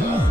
Huh.